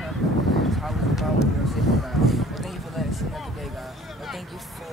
trying to do how was about with your city, God. Well, thank you for letting us see another day, God. Well, thank you for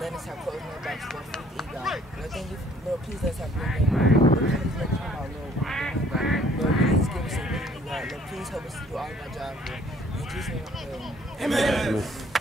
letting us have clothes on our backs for food to eat, God. Well, thank you, for, Lord, please let us have a good day, God. Lord, please let us come out, Lord, God. Lord, please give us a good day, God. Lord, please help us to do all of our jobs, Lord. In Jesus' name, Amen. pray. Amen.